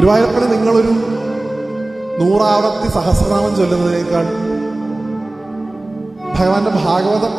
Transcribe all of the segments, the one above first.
ഗുരുവായൂരപ്പന് നിങ്ങളൊരു നൂറാവത്തി സഹസ്രനാമം ചൊല്ലുന്നതിനേക്കാൾ ഭഗവാന്റെ ഭാഗവതം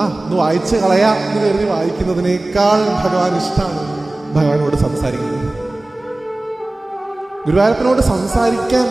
ആ ഒന്ന് വായിച്ച് കളയാം എന്ന് കരുതി വായിക്കുന്നതിനേക്കാൾ ഭഗവാൻ ഇഷ്ടമാണ് ഭഗവാനോട് സംസാരിക്കുന്നത് ഗുരുവായൂരപ്പനോട് സംസാരിക്കാൻ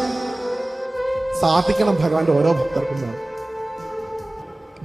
സാധിക്കണം ഭഗവാന്റെ ഓരോ ഭക്തർക്കും.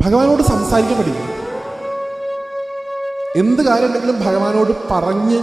ഭഗവാനോട് സംസാരിക്കാൻ പഠിക്കണം എന്ത് കാര്യമുണ്ടെങ്കിലും ഭഗവാനോട് പറഞ്ഞ്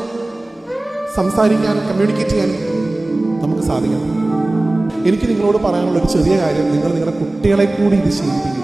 സംസാരിക്കാനും കമ്മ്യൂണിക്കേറ്റ് ചെയ്യാൻ നമുക്ക് സാധിക്കണം. എനിക്ക് നിങ്ങളോട് പറയാനുള്ള ഒരു ചെറിയ കാര്യം നിങ്ങൾ നിങ്ങളുടെ കുട്ടികളെ കൂടി ഇത് ശീലിപ്പിക്കും.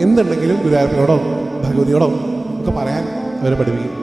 എന്തുണ്ടെങ്കിലും ഗുരുവായൂരപ്പനോടോ ഭഗവതിയോടോ ഒക്കെ പറയാൻ അവരെ പഠിപ്പിക്കും.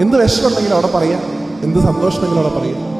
എന്ത് വിഷമുണ്ടെങ്കിലും അവിടെ പറയാം. എന്ത് സന്തോഷമുണ്ടെങ്കിലും അവിടെ പറയാം.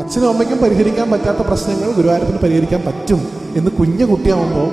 അച്ഛനും അമ്മയ്ക്കും പരിഹരിക്കാൻ പറ്റാത്ത പ്രശ്നങ്ങൾ ഗുരുവായൂരപ്പന് പരിഹരിക്കാൻ പറ്റും എന്ന് കുഞ്ഞു കുട്ടിയാവുമ്പോൾ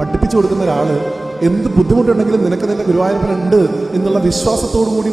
പഠിപ്പിച്ചു കൊടുക്കുന്ന ഒരാൾ എന്ത് ബുദ്ധിമുട്ടുണ്ടെങ്കിലും നിനക്ക് നിന്റെ ഗുരുവായൂരപ്പനുണ്ട് എന്നുള്ള വിശ്വാസത്തോടു കൂടി